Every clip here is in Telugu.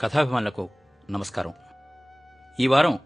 కథాభిమానులకు నమస్కారం. ఈ వారం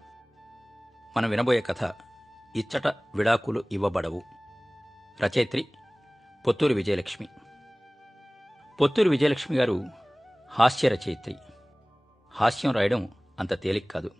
మనం వినబోయే కథ ఇచ్చట విడాకులు ఇవ్వబడవు. రచయిత్రి పొత్తూరు విజయలక్ష్మి. పొత్తూరు విజయలక్ష్మి గారు హాస్య రచయిత్రి. హాస్యం రాయడం అంత తేలిక కాదు.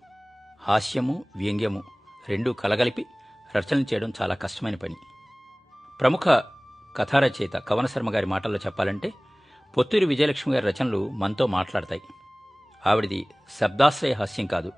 హాస్యము వ్యంగ్యము రెండూ కలగలిపి రచనలు చేయడం చాలా కష్టమైన పని. ప్రముఖ కథారచయిత కవనశర్మ కవన శర్మ గారి మాటల్లో చెప్పాలంటే పొత్తూరి విజయలక్ష్మి గారి రచనలు మనతో మాట్లాడతాయి. ఆవిడిది శబ్దాశ్రయ హాస్యం కాదు.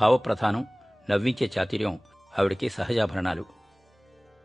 భావప్రధానం నవ్వించే చాతుర్యం ఆవిడికి సహజాభరణాలు.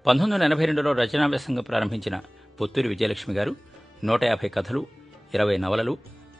పంతొమ్మిది వందల ఎనభై రెండులో రచనా వ్యాసంగం ప్రారంభించిన పొత్తూరి విజయలక్ష్మి గారు నూట యాభై కథలు ఇరవై నవలలు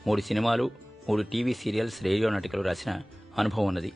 మూడు సినిమాలు మూడు టీవీ సీరియల్స్ రేడియో నాటికలు రాసిన అనుభవం ఉన్నది.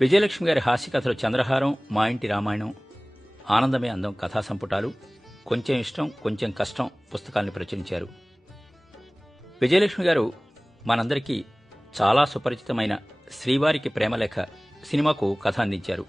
విజయలక్ష్మి గారి హాస్య కథలు చంద్రహారం మా ఇంటి రామాయణం ఆనందమే అందం కథా సంపుటాలు కొంచెం ఇష్టం కొంచెం కష్టం పుస్తకాల్ని ప్రచురించారు. విజయలక్ష్మి గారు మనందరికీ చాలా సుపరిచితమైన శ్రీవారికి ప్రేమలేఖ సినిమాకు కథ అందించారు.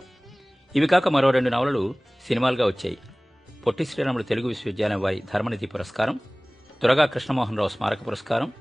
ఇవి కాక మరో రెండు నవలలు సినిమాలుగా వచ్చాయి. పొట్టి శ్రీరాములు తెలుగు విశ్వవిద్యాలయం వారి ధర్మనిధి పురస్కారం తురగా కృష్ణమోహన్ రావు స్మారక పురస్కారం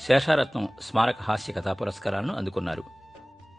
శేషారత్నం స్మారక హాస్య కథా పురస్కారాలను అందుకున్నారు.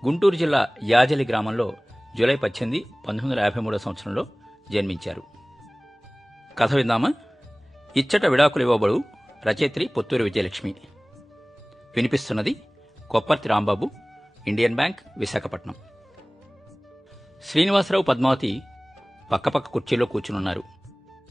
గుంటూరు జిల్లా యాజలి గ్రామంలో జూలై పద్దెనిమిది పంతొమ్మిది వందల యాభై మూడో సంవత్సరంలో జన్మించారు. కథ విందామా? ఇచ్చట విడాకులు ఇవ్వబడు రచయిత్రి పొత్తూరు విజయలక్ష్మి. వినిపిస్తున్నది కొప్పర్తి రాంబాబు ఇండియన్ బ్యాంక్ విశాఖపట్నం. శ్రీనివాసరావు పద్మావతి పక్కపక్క కుర్చీలో కూర్చునున్నారు.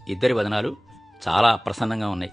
ఇద్దరి వదనాలు చాలా అప్రసన్నంగా ఉన్నాయి.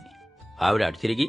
ఆవిడ అటు తిరిగి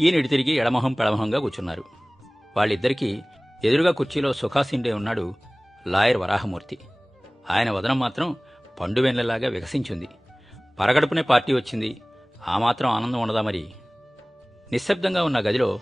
ఈయన ఇటు తిరిగి ఎడమొహం పెడమొహంగా కూర్చున్నారు. వాళ్ళిద్దరికీ ఎదురుగా కుర్చీలో సుఖాసిండే ఉన్నాడు లాయర్ వరాహమూర్తి. ఆయన వదనం మాత్రం పండువెన్నెలాగా వికసించింది. పరగడుపునే పార్టీ వచ్చింది. ఆ మాత్రం ఆనందం ఉండదా మరి? నిశ్శబ్దంగా ఉన్న గదిలో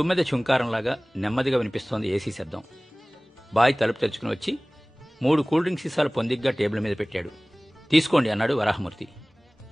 తుమ్మెద చుంకారంలాగా నెమ్మదిగా వినిపిస్తోంది ఏసీ శబ్దం. బాయ్ తలుపు తెరుచుకుని వచ్చి మూడు కూల్ డ్రింక్ సీసాలు పొందిగ్గా టేబుల్ మీద పెట్టాడు. తీసుకోండి అన్నాడు వరాహమూర్తి.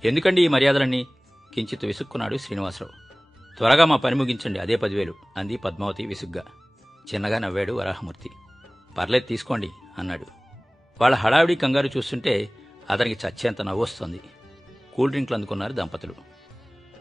ఎందుకండి ఈ మర్యాదలన్నీ? కించిత్ విసుక్కున్నాడు శ్రీనివాసరావు. త్వరగా మా పని ముగించండి అదే పదివేలు అంది పద్మావతి విసుగ్గా. చిన్నగా నవ్వాడు వరాహమూర్తి. పర్లేదు తీసుకోండి అన్నాడు. వాళ్ళ హడావిడి కంగారు చూస్తుంటే అతనికి చచ్చేంత నవ్వొస్తోంది. కూల్ డ్రింక్లు అందుకున్నారు దంపతులు.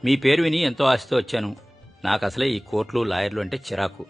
మీ పేరు విని ఎంతో ఆశతో వచ్చాను. నాకు అసలే ఈ కోర్టులు లాయర్లు అంటే చిరాకు.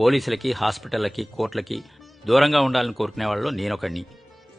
పోలీసులకి హాస్పిటళ్ళకి కోర్టులకి దూరంగా ఉండాలని కోరుకునే వాళ్ళలో నేనొకడిని.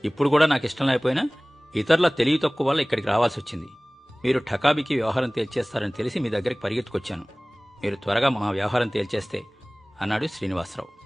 ఇప్పుడు కూడా నాకు ఇష్టం లేకపోయినా ఇతరుల తెలివి తక్కువ వల్ల ఇక్కడికి రావాల్సి వచ్చింది మీరు ఠకాబీకి వ్యవహారం తేల్చేస్తారని తెలిసి మీ దగ్గరికి పరిగెత్తుకొచ్చాను. మీరు త్వరగా మా వ్యవహారం తేల్చేస్తే అన్నాడు శ్రీనివాసరావు.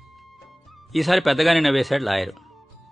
ఈసారి పెద్దగానే నవ్వేశాడు లాయర్.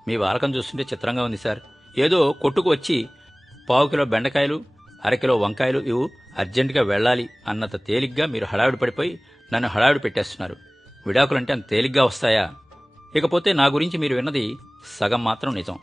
మీ వాలకం చూస్తుంటే చిత్రంగా ఉంది సార్. ఏదో కొట్టుకు వచ్చి పావు కిలో బెండకాయలు అరకిలో వంకాయలు ఇవు అర్జెంటుగా వెళ్ళాలి అన్నంత తేలిగ్గా మీరు హడావిడి పడిపోయి నన్ను హడావిడి పెట్టేస్తున్నారు. విడాకులంటే అంత తేలిగ్గా వస్తాయా? ఇకపోతే నా గురించి మీరు విన్నది సగం మాత్రం నిజం.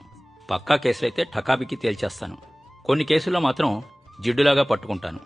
పక్కా కేసులైతే ఠకాబికి తేల్చేస్తాను. కొన్ని కేసుల్లో మాత్రం జిడ్డులాగా పట్టుకుంటాను.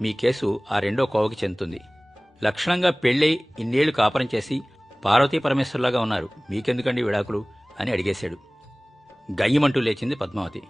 మీ కేసు ఆ రెండో కోవకి చెందుతుంది. లక్షణంగా పెళ్ళై ఇన్నేళ్ళు కాపురం చేసి పార్వతీ పరమేశ్వర్లాగా ఉన్నారు. మీకెందుకండి విడాకులు? అని అడిగేశాడు. గయ్యమంటూ లేచింది పద్మావతి.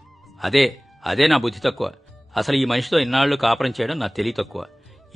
అదే అదే నా బుద్ధి తక్కువ. అసలు ఈ మనిషితో ఇన్నాళ్ళు కాపురం చేయడం నా తెలివి తక్కువ.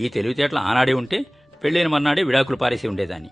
ఈ తెలివితేటలు ఆనాడే ఉంటే పెళ్ళైన మర్నాడే విడాకులు పారేసి ఉండేదాన్ని.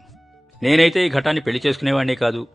నేనైతే ఈ ఘటాన్ని పెళ్ళి చేసుకునేవాడినే కాదు.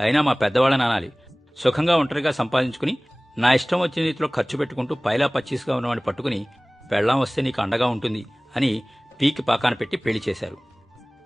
అయినా మా పెద్దవాళ్ళని అనాలి. సుఖంగా ఒంటరిగా సంపాదించుకుని నా ఇష్టం వచ్చిన రీతిలో ఖర్చు పెట్టుకుంటూ పైలా పచ్చీస్గా ఉన్నవాడిని పట్టుకుని పెళ్ళాం వస్తే నీకు అండగా ఉంటుంది అని పీకి పాకాన పెట్టి పెళ్ళి చేశారు.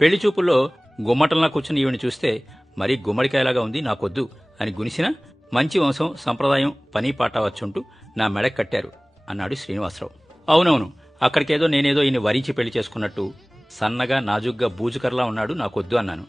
పెళ్ళి చూపుల్లో గుమ్మటంలా కూర్చుని ఈవిని చూస్తే మరీ గుమ్మడికాయలాగా ఉంది నాకొద్దు అని గునిసిన మంచి వంశం సంప్రదాయం పని పాట వచ్చుంటూ నా మెడ కట్టారు. అన్నాడు శ్రీనివాసరావు. అవునవును అక్కడికేదో నేనేదో ఈయన వరించి పెళ్ళి చేసుకున్నట్టు సన్నగా నాజుగ్గా బూజుకర్లా ఉన్నాడు నాకొద్దు అన్నాను.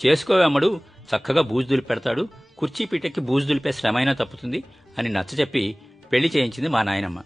చేసుకోవే చక్కగా బూజు దులిపెడతాడు కుర్చీ పీటకి బూజు దులిపే శ్రమైనా తప్పుతుంది అని నచ్చచెప్పి పెళ్ళి చేయించింది మా నాయనమ్మ.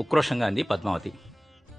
ఉక్రోషంగా అంది పద్మావతి.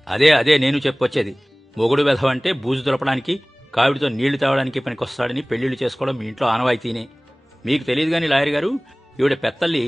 అదే అదే నేను చెప్పొచ్చేది మొగుడు వెధవంటే బూజు దులపడానికి కావిడితో నీళ్ళు తాగడానికి పనికొస్తాడని పెళ్ళిళ్ళు చేసుకోవడం మీ ఇంట్లో ఆనవాయితీనే. మీకు తెలియదు గాని లాయర్ గారు ఈవిడ పెత్తల్లి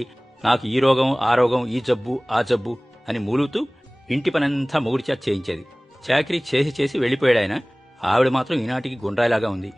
నాకు ఈ రోగం ఆ రోగం ఈ జబ్బు ఆ జబ్బు అని మూలుతూ ఇంటి పనంతా మొగుడిచా చేయించేది. చాకరీ చేసి చేసి వెళ్ళిపోయాడు ఆయన. ఆవిడ మాత్రం ఈనాటికి గుండ్రాయిలాగా ఉంది.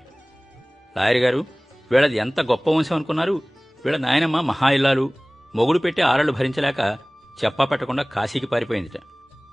లాయర్ గారు వీళ్ళది ఎంత గొప్ప వంశం అనుకున్నారు? వీళ్ళ నాయనమ్మ మహా ఇల్లాలు. మొగుడు పెట్టి ఆరళ్ళు భరించలేక చెప్పా పెట్టకుండా కాశీకి పారిపోయిందిట.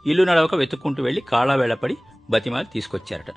ఇల్లు నడవక వెతుక్కుంటూ వెళ్ళి కాళా వేళపడి బతిమాలు తీసుకొచ్చారట.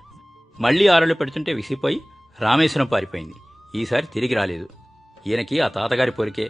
మళ్ళీ ఆరళ్ళు పెడుతుంటే విసిపోయి రామేశ్వరం పారిపోయింది. ఈసారి తిరిగి రాలేదు. ఈయనకి ఆ తాతగారి పొరికే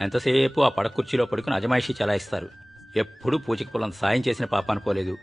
ఎంతసేపు ఆ పడకుర్చీలో పడుకుని అజమాయిషీ చలాయిస్తారు? ఎప్పుడూ పూచిక పొలం సాయం చేసిన పాప పోలేదు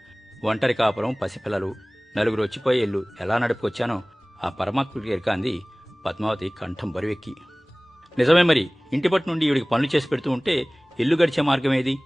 ఒంటరి కాపురం పసిపిల్లలు. నలుగురు వచ్చిపోయే ఇల్లు ఎలా నడుపుకొచ్చానో ఆ పరమాత్ముడికి ఎరక పద్మావతి కంఠం బరువెక్కి. నిజమే మరి ఇంటి పట్టు నుండి ఈవిడికి పనులు చేసి పెడుతూ ఉంటే ఇల్లు గడిచే మార్గం ఏది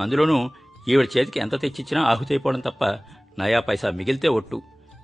అందులోనూ ఈవిడ చేతికి ఎంత తెచ్చిచ్చినా ఆహుతైపోవడం తప్ప నయా పైసా మిగిలితే ఒట్టు.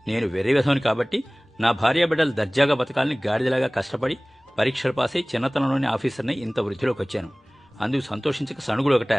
నేను వెర్రి విధవని కాబట్టి నా భార్య బిడ్డలు దర్జాగా బతకాలని గాడిదలాగా కష్టపడి పరీక్షలు పాసే చిన్నతనంలోని ఆఫీసర్ని ఇంత వృద్ధిలోకి వచ్చాను అందుకు సంతోషించక సణుగుడు ఒకట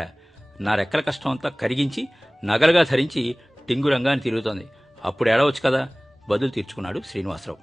నా రెక్కల కష్టం అంతా కరిగించి నగలుగా ధరించి టింగు రంగాన్ని తిరుగుతోంది. అప్పుడు ఏడవచ్చు కదా? బదులు తీర్చుకున్నాడు శ్రీనివాసరావు.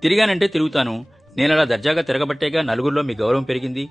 తిరిగానంటే తిరుగుతాను. నేనలా దర్జాగా తిరగబట్టేగా నలుగురిలో మీ గౌరవం పెరిగింది.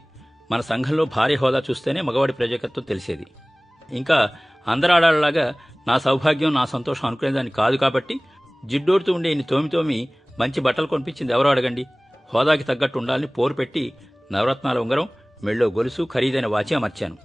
మన సంఘంలో భార్య హోదా చూస్తేనే మగవాడి ప్రజాకత్వం తెలిసేది. ఇంకా అందరాడాలాగా నా సౌభాగ్యం నా సంతోషం అనుకునేదాన్ని కాదు కాబట్టి జిడ్డోడుతూ ఉండే ఇన్ని తోమి తోమి మంచి బట్టలు కొనిపించింది ఎవరో అడగండి. హోదాకి తగ్గట్టు ఉండాలని పోరు పెట్టి నవరత్నాల ఉంగరం మెళ్ళో గొలుసు ఖరీదైన వాచి అమర్చాను.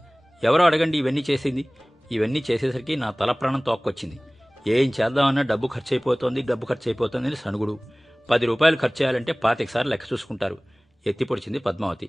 ఎవరో అడగండి ఇవన్నీ చేసింది. ఇవన్నీ చేసేసరికి నా తల ప్రాణం తోక్కొచ్చింది. ఏం చేద్దామన్నా డబ్బు ఖర్చు అయిపోతుంది డబ్బు ఖర్చు అయిపోతుంది అని సనుగుడు పది రూపాయలు ఖర్చు చేయాలంటే పాతికసారి లెక్క చూసుకుంటారు. ఎత్తిపొడిచింది పద్మావతి.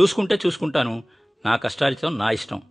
చూసుకుంటే చూసుకుంటాను. నా కష్టార్జితం నా ఇష్టం.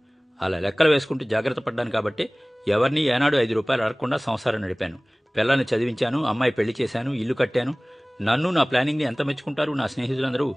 అలా లెక్కలు వేసుకుంటూ జాగ్రత్త పడ్డాను కాబట్టి ఎవరిని ఏనాడు ఐదు రూపాయలు అడగకుండా సంసారం నడిపాను. పిల్లల్ని చదివించాను అమ్మాయి పెళ్ళి చేశాను ఇల్లు కట్టాను. నన్ను నా ప్లానింగ్ని ఎంత మెచ్చుకుంటారు నా స్నేహితులందరూ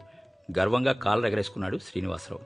గర్వంగా కాళ్ళు ఎగరేసుకున్నాడు శ్రీనివాసరావు.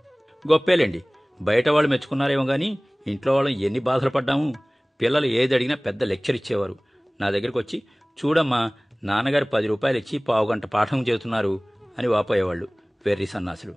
గొప్పేలేండి. బయట వాళ్ళు మెచ్చుకున్నారేమో కానీ ఇంట్లో వాళ్ళం ఎన్ని బాధలు పడ్డాము. పిల్లలు ఏది అడిగినా పెద్ద లెక్చర్ ఇచ్చేవారు. నా దగ్గరికి వచ్చి చూడమ్మా నాన్నగారు పది రూపాయలు ఇచ్చి పావుగంట పాఠం చేస్తున్నారు అని వాపోయేవాళ్ళు వెర్రి సన్నాసులు.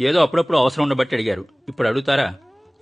ఏదో అప్పుడప్పుడు అవసరం ఉండబట్టి అడిగారు. ఇప్పుడు అడుగుతారా?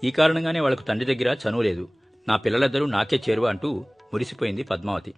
ఈ కారణంగానే వాళ్ళకు తండ్రి దగ్గర చనువు లేదు. నా పిల్లలిద్దరూ నాకే చేరువ అంటూ మురిసిపోయింది పద్మావతి.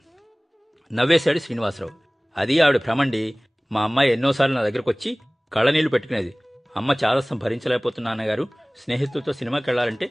నవ్వేశాడు శ్రీనివాసరావు. అది ఆవిడ భ్రమండి. మా అమ్మాయి ఎన్నోసార్లు నా దగ్గరకు వచ్చి కళ్ళనీళ్ళు పెట్టుకునేది. అమ్మ చాదస్తం భరించలేకపోతున్నా నాన్నగారు స్నేహితులతో సినిమాకి వెళ్ళాలంటే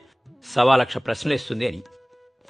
సవా లక్ష ప్రశ్నలు ఇస్తుంది అని.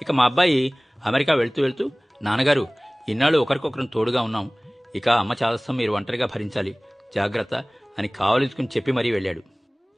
ఇక మా అబ్బాయి అమెరికా వెళ్తూ వెళ్తూ నాన్నగారు ఇన్నాళ్ళు ఒకరికొకరం తోడుగా ఉన్నాం. ఇక అమ్మ చాదస్తం మీరు ఒంటరిగా భరించాలి. జాగ్రత్త అని కావలించుకుని చెప్పి మరీ వెళ్ళాడు.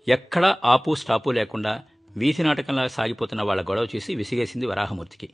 ఎక్కడా ఆపు స్టాపు లేకుండా వీధి నాటకంలా సాగిపోతున్న వాళ్ళ గొడవ చూసి విసిగేసింది వరాహమూర్తికి.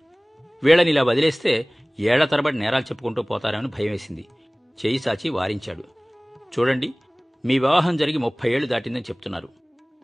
వీళ్ళని ఇలా వదిలేస్తే ఏళ్ళ తరబడి నేరాలు చెప్పుకుంటూ పోతారేమని భయం వేసింది చేయి సాచి వారించాడు. చూడండి మీ వివాహం జరిగి ముప్పై ఏళ్ళు దాటిందని చెప్తున్నారు.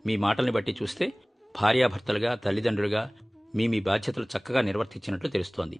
మీ మాటల్ని బట్టి చూస్తే భార్యాభర్తలుగా తల్లిదండ్రులుగా మీ మీ బాధ్యతలు చక్కగా నిర్వర్తించినట్లు తెలుస్తోంది.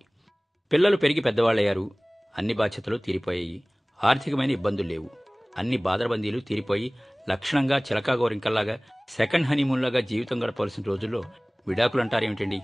పిల్లలు పెరిగి పెద్దవాళ్ళయ్యారు. అన్ని బాధ్యతలు తీరిపోయాయి. ఆర్థికమైన ఇబ్బందులు లేవు. అన్ని బాధరబందీలు తీరిపోయి లక్షణంగా చిలకాగోరింకల్లాగా సెకండ్ హనీమూన్లాగా జీవితం గడపవలసిన రోజుల్లో విడాకులంటారేమిటండి?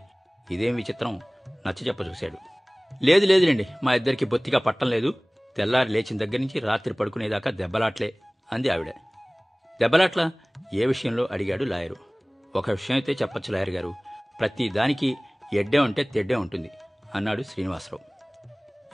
ఇదేం విచిత్రం? నచ్చ చెప్ప చూశాడు. లేదు లేదులేండి మా ఇద్దరికి బొత్తిగా పట్టం లేదు. తెల్లారి లేచిన దగ్గర నుంచి రాత్రి పడుకునేదాకా దెబ్బలాట్లే అంది ఆవిడ. దెబ్బలాట్ల? ఏ విషయంలో? అడిగాడు లాయరు. ఒక విషయం అయితే చెప్పచ్చు లాయర్ గారు. ప్రతి దానికి ఎడ్డే ఉంటే తెడ్డే ఉంటుంది అన్నాడు శ్రీనివాసరావు.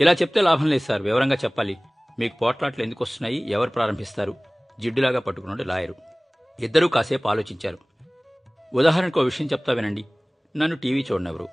ఇలా చెప్తే లాభం లేదు సార్ వివరంగా చెప్పాలి. మీకు పోట్లాట్లు ఎందుకు వస్తున్నాయి? ఎవరు ప్రారంభిస్తారు? జిడ్డులాగా పట్టుకున్నాడు లాయరు. ఇద్దరూ కాసేపు ఆలోచించారు. ఉదాహరణకు ఒక విషయం చెప్తా వినండి. నన్ను టీవీ చూడనెవరు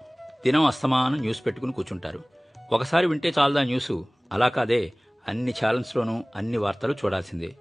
దినం అస్తమానం న్యూస్ పెట్టుకుని కూర్చుంటారు. ఒకసారి వింటే చాలదా న్యూసు. అలా కాదే అన్ని ఛానల్స్లోనూ అన్ని వార్తలు చూడాల్సిందే.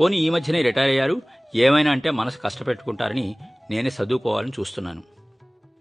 పోనీ ఈ మధ్యనే రిటైర్ అయ్యారు ఏమైనా అంటే మనసు కష్టపెట్టుకుంటారని నేనే చదువుకోవాలని చూస్తున్నాను.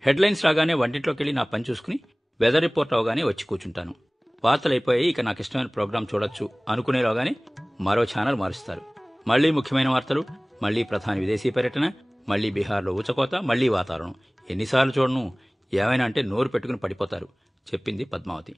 హెడ్లైన్స్ రాగానే వంటింట్లోకి వెళ్ళి నా పని చూసుకుని వెదర్ రిపోర్ట్ అవగానే వచ్చి కూర్చుంటాను. వార్తలు అయిపోయాయి ఇక నాకు ఇష్టమైన ప్రోగ్రాం చూడొచ్చు అనుకునేలోగానే మరో ఛానల్ మారుస్తారు. మళ్ళీ ముఖ్యమైన వార్తలు మళ్ళీ ప్రధాని విదేశీ పర్యటన మళ్ళీ బీహార్లో ఊచకోత మళ్ళీ వాతావరణం. ఎన్నిసార్లు చూడను ఏమైనా అంటే నోరు పెట్టుకుని పడిపోతారు చెప్పింది పద్మావతి.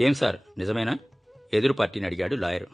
ఏం సార్? నిజమేనా? ఎదురు పార్టీని అడిగాడు లాయర్.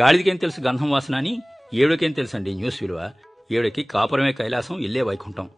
గాడిదికేం తెలుసు గంధం వాసన అని? ఏడుకేం తెలుసండి న్యూస్ విలువ? ఏడుకి కాపురమే కైలాసం ఇల్లే వైకుంఠం.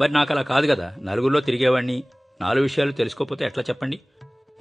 మరి నాకు అలా కాదు కదా? నలుగురిలో తిరిగేవాణ్ణి. నాలుగు విషయాలు తెలుసుకోకపోతే ఎట్లా చెప్పండి?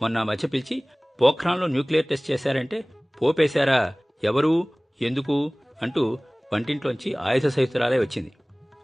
మొన్న మధ్య పిలిచి పోఖ్రాన్లో న్యూక్లియర్ టెస్ట్ చేశారంటే పోపేశారా? ఎవరు? ఎందుకు? అంటూ వంటింట్లోంచి ఆయుధ సహితురాలే వచ్చింది.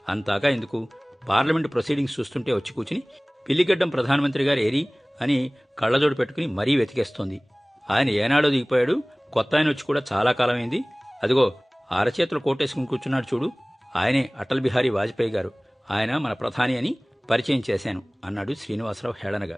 అంతాగా ఎందుకు? పార్లమెంట్ ప్రొసీడింగ్స్ చూస్తుంటే వచ్చి కూర్చుని పిల్లిగడ్డం ప్రధానమంత్రి గారు ఏరి అని కళ్ళజోడు పెట్టుకుని మరీ వెతికేస్తోంది. ఆయన ఏనాడో దిగిపోయాడు. కొత్త ఆయన వచ్చి కూడా చాలా కాలమైంది. అదిగో అరచేతులు కోటేసుకుని కూర్చున్నాడు చూడు. ఆయనే అటల్ బిహారీ వాజ్పేయి గారు. ఆయన మన ప్రధాని అని పరిచయం చేశాను అన్నాడు శ్రీనివాసరావు హేళనగా.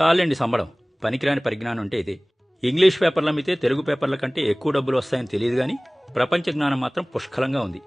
చాలండి సంబడం పనికిరాని పరిజ్ఞానం అంటే ఇదే. ఇంగ్లీష్ పేపర్లు అమ్మితే తెలుగు పేపర్ల కంటే ఎక్కువ డబ్బులు వస్తాయని తెలియదు గాని ప్రపంచ జ్ఞానం మాత్రం పుష్కలంగా ఉంది.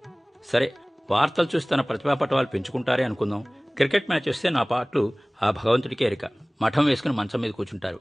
సరే వార్తలు చూసి తన ప్రతిభా పటవాలు పెంచుకుంటారే అనుకుందాం. క్రికెట్ మ్యాచ్ వస్తే నా పాటలు ఆ భగవంతుడికే ఎరిక. మఠం వేసుకుని మంచం మీద కూర్చుంటారు.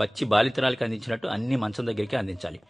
పచ్చి బాలితరాలకి అందించినట్టు అన్ని మంచం దగ్గరికి అందించాలి.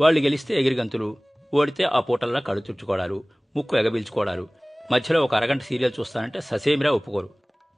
వాళ్ళు గెలిస్తే ఎగిరిగంతులు ఓడితే ఆ పూటల్లా కడు తుడుచుకోవడాలు ముక్కు ఎగబీల్చుకోవడాలు మధ్యలో ఒక అరగంట సీరియల్ చూస్తానంటే ససేమిరా ఒప్పుకోరు.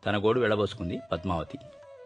తన గోడు వెళ్ళబోసుకుంది పద్మావతి.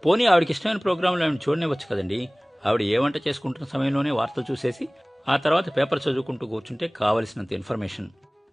పోనీ ఆవిడకి ఇష్టమైన ప్రోగ్రాంలు ఆవిడ చూడనివ్వచ్చు కదండి. ఆవిడ ఏ వంట చేసుకుంటున్న సమయంలోనే వార్తలు చూసేసి ఆ తర్వాత పేపర్ చదువుకుంటూ కూర్చుంటే కావలసినంత ఇన్ఫర్మేషన్.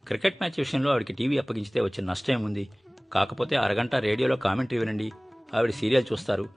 క్రికెట్ మ్యాచ్ విషయంలో ఆవిడకి టీవీ అప్పగించితే వచ్చే నష్టం ఏముంది? కాకపోతే అరగంట రేడియోలో కామెంటరీ వినండి. ఆవిడ సీరియల్ చూస్తారు.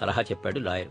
సలహా చెప్పాడు లాయర్.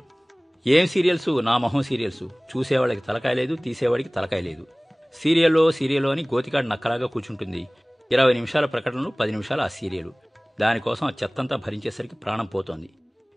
ఏం సీరియల్స్? నా మొహం సీరియల్స్. చూసేవాళ్ళకి తలకాయ లేదు తీసేవాడికి తలకాయ లేదు. సీరియల్లో సీరియల్లో అని గోతికాడు నక్కలాగా కూర్చుంటుంది. ఇరవై నిమిషాల ప్రకటనలు పది నిమిషాలు ఆ సీరియలు. దానికోసం ఆ చెత్తంతా భరించేసరికి ప్రాణం పోతోంది.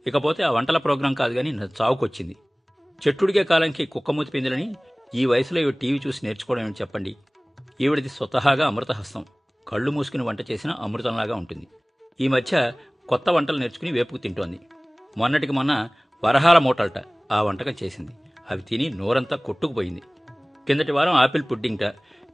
ఇకపోతే ఆ వంటల ప్రోగ్రాం కాదు కానీ చావుకొచ్చింది. చెట్టుడికే కాలంకి కుక్కమూతి పిందులని ఈ వయసులో ఇవి టీవీ చూసి నేర్చుకోవడం ఏమిటి చెప్పండి? ఈవిడిది స్వతహాగా అమృతహస్తం. కళ్ళు మూసుకుని వంట చేసిన అమృతంలాగా ఉంటుంది. ఈ మధ్య కొత్త వంటలు నేర్చుకుని వేపుకు తింటోంది. మొన్నటికి మొన్న వరహాల మూటల్ట ఆ వంటకం చేసింది. అవి తిని నోరంతా కొట్టుకుపోయింది. కిందటి వారం ఆపిల్ పుడ్డింగ్ట.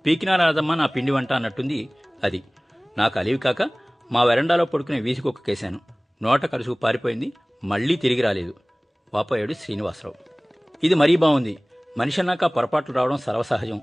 పీకినా రాదమ్మా నా పిండి వంట అన్నట్టుంది అది. నాకు అలివి కాక మా వెరండాలో పడుకునే వీసికొక్కకేశాను నోట కరుసుకు పారిపోయింది. మళ్ళీ తిరిగి రాలేదు. వాపోయాడు శ్రీనివాసరావు. ఇది మరీ బాగుంది మనిషన్నాక పొరపాట్లు రావడం సర్వసహజం.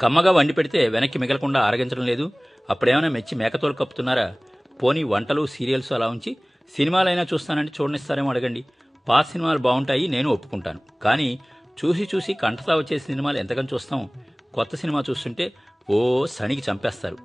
కమ్మగా వండి పెడితే వెనక్కి మిగలకుండా ఆరగించడం లేదు. అప్పుడేమైనా మెచ్చి మేకతోలు కప్పుతున్నారా? పోనీ వంటలు సీరియల్స్ అలా ఉంచి సినిమాలైనా చూస్తానంటే చూడనిస్తారేమో అడగండి. పాత సినిమాలు బాగుంటాయి నేను ఒప్పుకుంటాను. కానీ చూసి చూసి కంఠతా వచ్చే సినిమాలు ఎంతకని చూస్తాం? కొత్త సినిమా చూస్తుంటే ఓ సణికి చంపేస్తారు.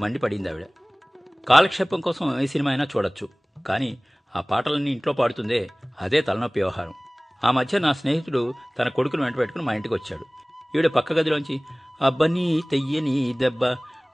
మండిపడింది ఆవిడ. కాలక్షేపం కోసం ఏ సినిమా అయినా చూడొచ్చు. కానీ ఆ పాటలన్నీ ఇంట్లో పాడుతుందే అదే తలనొప్పి వ్యవహారం. ఆ మధ్య నా స్నేహితుడు తన కొడుకును వెంట పెట్టుకుని మా ఇంటికి వచ్చాడు. ఈవిడ పక్క గదిలోంచి అబ్బని తెయ్యని దెబ్బ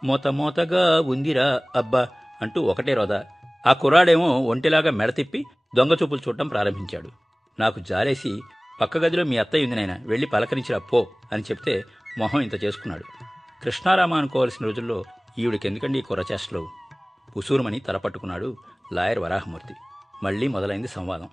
మోత మోతగా ఉందిరా అబ్బా అంటూ ఒకటే రోదా ఆ కుర్రాడేమో ఒంటిలాగా మెడ తిప్పి చూడటం ప్రారంభించాడు. నాకు జాలేసి పక్క గదిలో మీ అత్తయ్య ఉంది నాయన వెళ్ళి పలకరించిరా పో అని చెప్తే మొహం ఇంత చేసుకున్నాడు. కృష్ణారామ అనుకోవాల్సిన రోజుల్లో ఈవిడికెందుకండి ఈ కుర్రచేష్టలు ఉసూరుమని తలపట్టుకున్నాడు లాయర్ వరాహమూర్తి. మళ్ళీ మొదలైంది సంవాదం.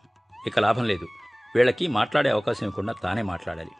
ఇక లాభం లేదు. వీళ్ళకి మాట్లాడే అవకాశం ఇవ్వకుండా తానే మాట్లాడాలి.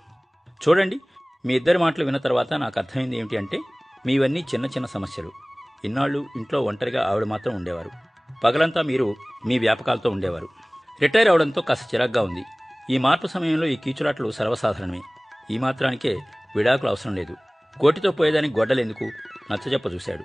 చూడండి మీ ఇద్దరి మాటలు విన్న తర్వాత నాకు అర్థమైంది ఏమిటి అంటే మీవన్నీ చిన్న చిన్న సమస్యలు. ఇన్నాళ్ళు ఇంట్లో ఒంటరిగా ఆవిడ మాత్రం ఉండేవారు. పగలంతా మీరు మీ వ్యాపకాలతో ఉండేవారు. రిటైర్ అవడంతో కాస్త చిరాగ్గా ఉంది. ఈ మార్పు సమయంలో ఈ కీచులాట్లు సర్వసాధారణమే. ఈ మాత్రానికే విడాకులు అవసరం లేదు. గోటితో పోయేదానికి గొడ్డలెందుకు నచ్చజెప్ప చూశాడు.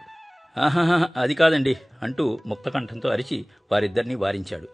ఆహాహా అది కాదండి అంటూ ముక్తకంఠంతో అరిచి వారిద్దరినీ వారించాడు.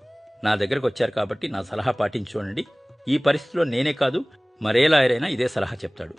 నా దగ్గరకు వచ్చారు కాబట్టి నా సలహా పాటించుకోండి ఈ పరిస్థితిలో నేనే కాదు మరే లాయరైనా ఇదే సలహా చెప్తాడు.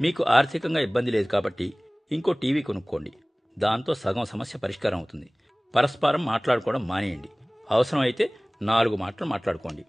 మీకు ఆర్థికంగా ఇబ్బంది లేదు కాబట్టి ఇంకో టీవీ కొనుక్కోండి. దాంతో సగం సమస్య పరిష్కారం అవుతుంది. పరస్పరం మాట్లాడుకోవడం మానేయండి. అవసరం అయితే నాలుగు మాటలు మాట్లాడుకోండి.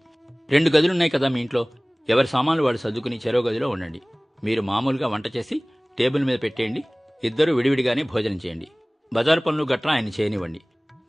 రెండు గదులున్నాయి కదా మీ ఇంట్లో. ఎవరి సామాన్లు వాడు సర్దుకుని చెరో గదిలో ఉండండి. మీరు మామూలుగా వంట చేసి టేబుల్ మీద పెట్టేయండి. ఇద్దరు విడివిడిగానే భోజనం చేయండి. బజారు పనులు గట్రా ఆయన చేయనివ్వండి.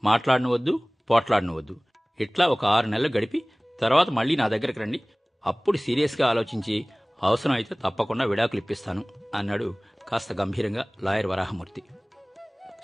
మాట్లాడనవద్దు పోట్లాడనవద్దు. ఇట్లా ఒక ఆరు నెలలు గడిపి తర్వాత మళ్ళీ నా దగ్గరికి రండి. అప్పుడు సీరియస్గా ఆలోచించి అవసరం అయితే తప్పకుండా విడాకులు ఇప్పిస్తాను అన్నాడు కాస్త గంభీరంగా లాయర్ వరాహమూర్తి.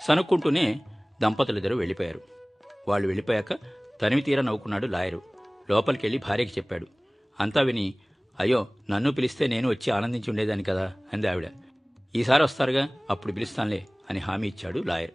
సనుక్కుంటూనే దంపతులిద్దరూ వెళ్ళిపోయారు. వాళ్ళు వెళ్ళిపోయాక తనివి తీర నవ్వుకున్నాడు లాయరు. లోపలికెళ్ళి భార్యకి చెప్పాడు. అంతా విని అయ్యో నన్ను పిలిస్తే నేను వచ్చి ఆనందించి ఉండేదాన్ని కదా అంది ఆవిడ. ఈసారి వస్తారుగా అప్పుడు పిలుస్తానులే అని హామీ ఇచ్చాడు లాయర్.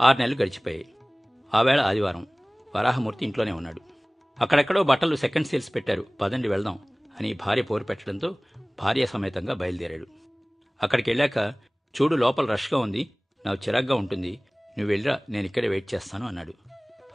ఆరు నెలలు గడిచిపోయాయి. ఆవేళ ఆదివారం. వరాహమూర్తి ఇంట్లోనే ఉన్నాడు. అక్కడెక్కడో బట్టలు సెకండ్ సేల్స్ పెట్టారు. పదండి వెళ్దాం అని భార్య పోరు పెట్టడంతో భార్య సమేతంగా బయలుదేరాడు. అక్కడికి వెళ్ళాక చూడు లోపల రష్గా ఉంది. నాకు చిరాగ్గా ఉంటుంది. నువ్వు వెళ్ళిరా నేను ఇక్కడే వెయిట్ చేస్తాను అన్నాడు.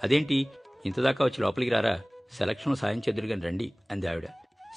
అదేంటి? ఇంతదాకా వచ్చి లోపలికి రారా? సెలక్షన్ సాయం చెదురుగాని రండి అంది ఆవిడ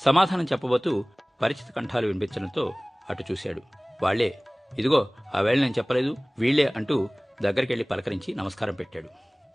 సమాధానం చెప్పబోతూ పరిచిత కంఠాలు వినిపించడంతో అటు చూశాడు. వాళ్ళే ఇదిగో ఆ వేళ నేను చెప్పలేదు వీళ్ళే అంటూ దగ్గరికెళ్ళి పలకరించి నమస్కారం పెట్టాడు.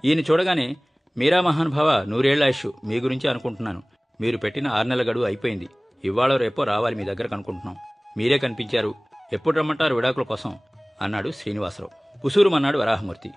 ఈయన చూడగానే మీరా మహానుభావ నూరేళ్ళాయుష్ మీ గురించి అనుకుంటున్నాను. మీరు పెట్టిన ఆరు నెలల గడువు అయిపోయింది. ఇవాళ రేపో రావాలి మీ దగ్గరకు అనుకుంటున్నాం. మీరే కనిపించారు. ఎప్పుడు రమ్మంటారు విడాకుల కోసం? అన్నాడు శ్రీనివాసరావు. ఉసూరుమన్నాడు వరాహమూర్తి.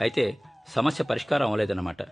అయితే సమస్య పరిష్కారం అవ్వలేదన్నమాట.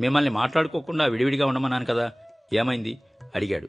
మిమ్మల్ని మాట్లాడుకోకుండా విడివిడిగా ఉండమన్నాను కదా. ఏమైంది? అడిగాడు.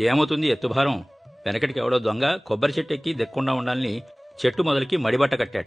ఏమవుతుంది? ఎత్తుభారం వెనకటికి ఎవడో దొంగ కొబ్బరి చెట్టు ఎక్కి దెక్కుండా ఉండాలని చెట్టు మొదలకి మడిబట్ట కట్టాట.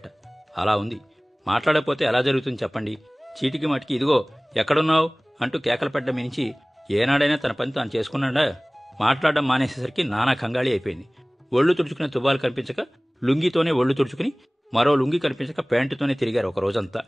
అలా ఉంది. మాట్లాడకపోతే ఎలా జరుగుతుంది చెప్పండి. చీటికి మటికి ఇదిగో ఎక్కడున్నావు? అంటూ కేకలు పెట్టడం మించి ఏనాడైనా తన పని తాను చేసుకున్నాడా? మాట్లాడడం మానేసేసరికి నానా కంగాళి అయిపోయింది. ఒళ్ళు తుడుచుకునే తువ్వాలు కనిపించక లుంగితోనే ఒళ్ళు తుడుచుకుని మరో లుంగి కనిపించక ప్యాంటుతోనే తిరిగారు ఒక రోజంతా.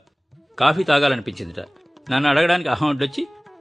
కాఫీ తాగాలనిపించిందిట. నన్ను అడగడానికి అహం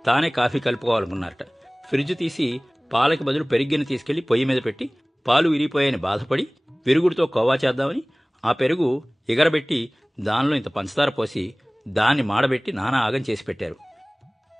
తానే కాఫీ కలుపుకోవాలనుకున్నారట. ఫ్రిడ్జ్ తీసి పాలకి బదులు పెరిగిన తీసుకెళ్ళి పొయ్యి మీద పెట్టి పాలు విరిగిపోయాయని బాధపడి పెరుగుడితో కోవా చేద్దామని ఆ పెరుగు ఎగరబెట్టి దానిలో ఇంత పంచదార పోసి దాన్ని మాడబెట్టి నానా ఆగం చేసి పెట్టారు.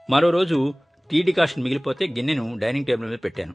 మరో రోజు టీ డికాషన్ మిగిలిపోతే గిన్నెను డైనింగ్ టేబుల్ మీద పెట్టాను.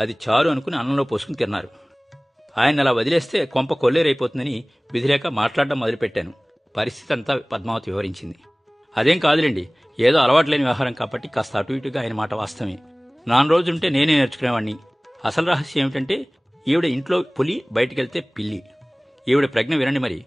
అది చారు అనుకుని అన్నంలో పోసుకుని తిన్నారు. ఆయన అలా వదిలేస్తే కొంప కొల్లేరైపోతుందని విధిలేక మాట్లాడడం మొదలుపెట్టాను. పరిస్థితి అంతా పద్మావతి వివరించింది. అదేం కాదులేండి ఏదో అలవాట్లేని వ్యవహారం కాబట్టి కాస్త అటు ఇటుగా ఆయన మాట వాస్తవమే. నాన్న రోజుంటే నేనే నేర్చుకునేవాణ్ణి. అసలు రహస్యం ఏమిటంటే ఈవిడ ఇంట్లో పులి బయటికెళ్తే పిల్లి. ఈవిడ ప్రజ్ఞ వినండి మరి.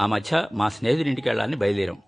ఆ మధ్య మా స్నేహితుడి ఇంటికి వెళ్ళాలని బయలుదేరాం.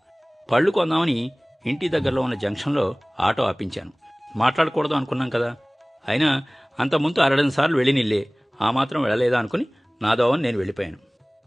పళ్ళు కొందామని ఇంటి దగ్గరలో ఉన్న జంక్షన్లో ఆటో ఆపించాను. మాట్లాడకూడదు అనుకున్నాం కదా. అయినా అంత ముందు అరడని సార్లు వెళ్ళి నిల్లే ఆ మాత్రం వెళ్ళలేదా అనుకుని నా దోవని నేను వెళ్ళిపోయాను.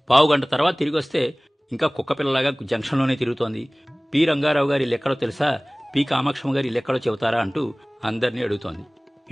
పావు గంట తర్వాత తిరిగి వస్తే ఇంకా కుక్క పిల్లలాగా జంక్షన్లోనే తిరుగుతోంది. పి. రంగారావు గారి లెక్కడో తెలుసా? పి. కామాక్షమ్మ గారి లెక్కడో చెబుతారా అంటూ అందరినీ అడుగుతోంది.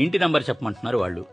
ఇంటి నంబర్ చెప్పమంటున్నారు వాళ్ళు.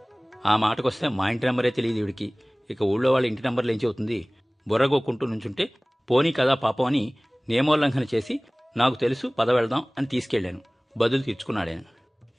ఆ మాటకొస్తే మా ఇంటి నంబరే తెలియదు ఇవిడికి ఇక ఊళ్ళో వాళ్ళ ఇంటి నంబర్లు ఏం చెబుతుంది? బుర్రగోకుంటూ నుంచుంటే పోనీ కదా పాపం అని నియమోల్లంఘన చేసి నాకు తెలుసు పద వెళ్దాం అని తీసుకెళ్ళాను బదులు తీర్చుకున్నాడాను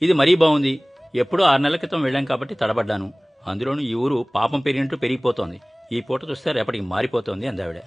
ఇది మరీ బాగుంది. ఎప్పుడో ఆరు నెలల క్రితం వెళ్ళాం కాబట్టి తడబడ్డాను. అందులోనూ ఈ ఊరు పాపం పెరిగినట్టు పెరిగిపోతోంది. ఈ పూట చూస్తే రేపటికి మారిపోతోంది అందావిడ.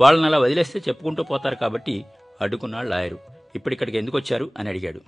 వాళ్ళని అలా వదిలేస్తే చెప్పుకుంటూ పోతారు కాబట్టి అడ్డుకున్నాడు లాయరు. ఇప్పటిక్కడికి ఎందుకు వచ్చారు అని అడిగాడు.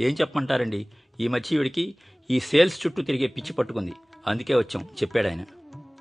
ఏం చెప్పమంటారండి? ఈ మధ్య ఈవిడికి ఈ సేల్స్ చుట్టూ తిరిగే పిచ్చి పట్టుకుంది. అందుకే వచ్చాం చెప్పాడాయన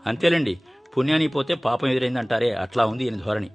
అంతేలేండి పుణ్యానికి పోతే పాపం ఎదురైందంటారే అట్లా ఉంది ఈయన ధోరణి.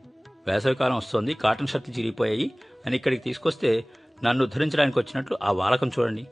వేసవికాలం వస్తోంది కాటన్ షర్ట్లు చిరిగిపోయాయి అని ఇక్కడికి తీసుకొస్తే నన్ను ఉద్ధరించడానికి వచ్చినట్లు ఆ వాలకం చూడండి.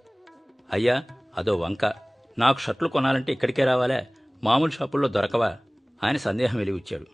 అయ్యా అదో వంక. నాకు షర్ట్లు కొనాలంటే ఇక్కడికే రావాలా? మామూలు షాపుల్లో దొరకవా? ఆయన సందేహం వెలిగిచ్చాడు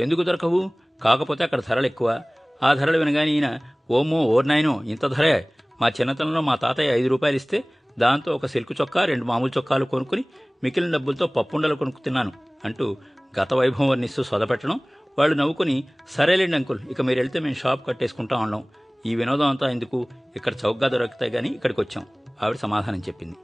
ఎందుకు దొరకవు? కాకపోతే అక్కడ ధరలు ఎక్కువ. ఆ ధరలు వినగానే ఈయన ఓమో ఓర్నాయనో ఇంత ధరే. మా చిన్నతనంలో మా తాతయ్య ఐదు రూపాయలు ఇస్తే దాంతో ఒక సిల్క్ చొక్కా రెండు మామూలు చొక్కాలు కొనుక్కుని మిగిలిన డబ్బులతో పప్పుండలు కొనుక్కుతున్నాను అంటూ గత వైభవం వర్ణిస్తూ సొదపెట్టడం వాళ్ళు నవ్వుకుని సరేలేండి అంకుల్ ఇక మీరు వెళ్తే మేము షాప్ కట్టేసుకుంటా ఉన్నాం ఈ వినోదం అంతా ఎందుకు? ఇక్కడ చౌకగా దొరుకుతాయి కానీ ఇక్కడికి వచ్చాం ఆవిడ సమాధానం చెప్పింది.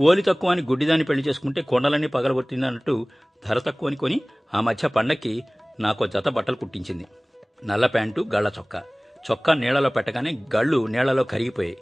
ఓలి తక్కువ అని గుడ్డిదాన్ని పెళ్ళి చేసుకుంటే కొండలన్నీ పగలగొట్టింది అన్నట్టు ధర తక్కువ అని కొని ఆ మధ్య పండక్కి నాకు జత బట్టలు కుట్టించింది. నల్ల ప్యాంటు గళ్ళ చొక్కా. చొక్కా నీళ్ళలో పెట్టగానే గళ్ళు నీళ్ళలో కరిగిపోయాయి.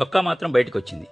చొక్కా మాత్రం బయటకు వచ్చింది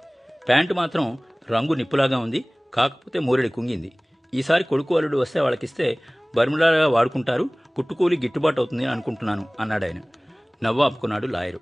ప్యాంటు మాత్రం రంగు నిప్పులాగా ఉంది కాకపోతే మూరెడి కుంగింది. ఈసారి కొడుకు అల్లుడు వస్తే వాళ్ళకిస్తే బర్ములాగా వాడుకుంటారు కుట్టుకూలి గిట్టుబాటు అవుతుంది అనుకుంటున్నాను అన్నాడు ఆయన. నవ్వు ఆపుకున్నాడు లాయరు.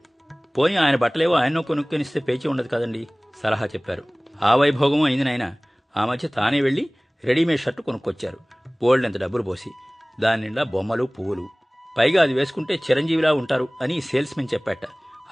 పోయి ఆయన బట్టలేవో ఆయన కొనుక్కొనిస్తే పేచి ఉండదు కదండి సలహా చెప్పారు. ఆ వైభోగమూ అయింది నాయన. ఆ మధ్య తానే వెళ్ళి రెడీమేడ్ షర్టు కొనుక్కొచ్చారు. బోల్డెంత డబ్బులు పోసి. దాని నిండా బొమ్మలు పువ్వులు. పైగా అది వేసుకుంటే చిరంజీవిలా ఉంటారు అని సేల్స్మెన్ చెప్పాట.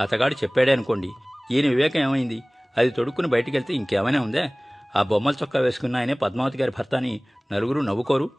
అతగాడు చెప్పాడే అనుకోండి. ఈయన వివేకం ఏమైంది? అది తొడుక్కుని బయటికెళ్తే ఇంకేమైనా ఉందా? ఆ బొమ్మల చొక్కా వేసుకున్న ఆయనే పద్మావతి గారి భర్త అని నలుగురు నవ్వుకోరు.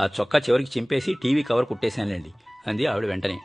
ఆ చొక్కా చివరికి చింపేసి టీవీ కవర్ కుట్టేశానులేండి అంది ఆవిడ వెంటనే.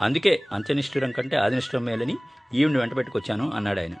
అందుకే అంత్యనిష్ఠురం కంటే ఆదినిష్ఠురం మేలని ఈవిని వెంట పెట్టుకొచ్చాను అన్నాడు ఆయన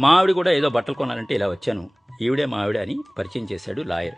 మా ఆవిడ కూడా ఏదో బట్టలు కొనాలంటే ఇలా వచ్చాను. ఈవిడే మా ఆవిడ అని పరిచయం చేశాడు లాయర్.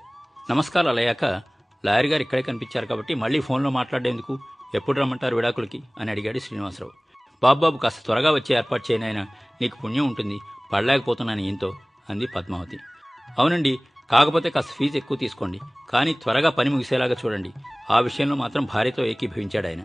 నమస్కారాలు అయ్యాక లాయర్ గారు ఇక్కడే కనిపించారు కాబట్టి మళ్ళీ ఫోన్లో మాట్లాడేందుకు? ఎప్పుడు రమ్మంటారు విడాకులకి? అని అడిగాడు శ్రీనివాసరావు. బాబ్బాబు కాస్త త్వరగా వచ్చే ఏర్పాటు చేయనైనా నీకు పుణ్యం ఉంటుంది. పడలేకపోతున్నాను ఏంతో? అంది పద్మావతి. అవునండి కాకపోతే కాస్త ఫీజు ఎక్కువ తీసుకోండి. కానీ త్వరగా పని ముగిసేలాగా చూడండి. ఆ విషయంలో మాత్రం భార్యతో ఏకీభవించాడు ఆయన.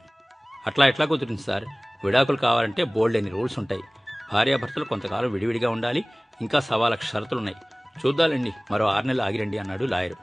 అట్లా ఎట్లా కుదురుతుంది సార్? విడాకులు కావాలంటే బోల్డ్ అని రూల్స్ ఉంటాయి. భార్యాభర్తలు కొంతకాలం విడివిడిగా ఉండాలి. ఇంకా సవా లక్ష షరతులున్నాయి. చూద్దాలండి మరో ఆరు నెలలు ఆగిరండి అన్నాడు లాయరు.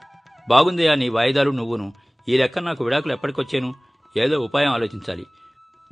బాగుందయ్యా నీ వాయిదాలు నువ్వును. ఈ లెక్క నాకు విడాకులు ఎప్పటికొచ్చాను? ఏదో ఉపాయం ఆలోచించాలి.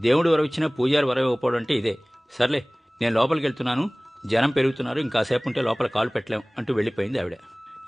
దేవుడు వరవిచ్చిన పూజారి వరం అంటే ఇదే. సర్లే నేను లోపలికి వెళ్తున్నాను. జనం పెరుగుతున్నారు ఇంకాసేపు ఉంటే లోపల కాలు పెట్టలేం అంటూ వెళ్ళిపోయింది ఆవిడ.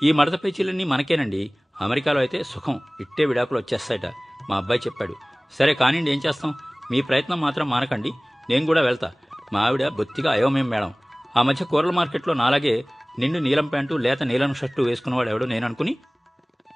ఈ మడత పేచీలన్నీ మనకేనండి. అమెరికాలో అయితే సుఖం ఇట్టే విడాకులు వచ్చేస్తాయట మా అబ్బాయి చెప్పాడు. సరే కానివ్వండి ఏం చేస్తాం? మీ ప్రయత్నం మాత్రం మానకండి. నేను కూడా వెళ్తా. మా ఆవిడ బొత్తిగా అయోమయం మేడం. ఆ మధ్య కూరల మార్కెట్లో నాలాగే నిండు నీలం ప్యాంటు లేత నీలం షర్టు వేసుకున్నవాడు ఎవడో నేను అనుకుని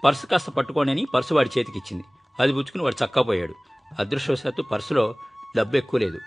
పర్సు కాస్త పట్టుకోనని పర్సు వాడి చేతికిచ్చింది. అది పుచ్చుకుని వాడు చక్కపోయాడు. అదృష్టవశాత్తు పర్సులో డబ్బు ఎక్కువ లేదు.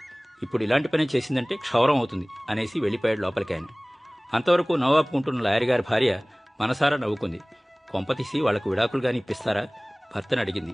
ఇప్పుడు ఇలాంటి పని చేసిందంటే క్షౌరం అవుతుంది అనేసి వెళ్ళిపోయాడు లోపలికి ఆయన. అంతవరకు నవ్వాపుకుంటున్న లాయర్ గారి భార్య మనసారా నవ్వుకుంది. కొంపతీసి వాళ్ళకు విడాకులు గాని ఇప్పిస్తారా? భర్తను అడిగింది.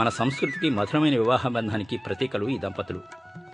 మన సంస్కృతికి మధురమైన వివాహ బంధానికి ప్రతీకలు ఈ దంపతులు.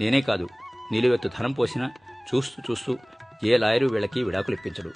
నేనే కాదు నిలువెత్తు ధనం పోసినా చూస్తూ చూస్తూ ఏ లాయరు వీళ్ళకి విడాకులు ఇప్పించడు.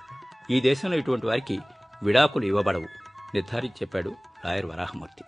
ఈ దేశంలో ఇటువంటి వారికి విడాకులు ఇవ్వబడవు నిర్ధారించి చెప్పాడు లాయర్ వరాహమూర్తి.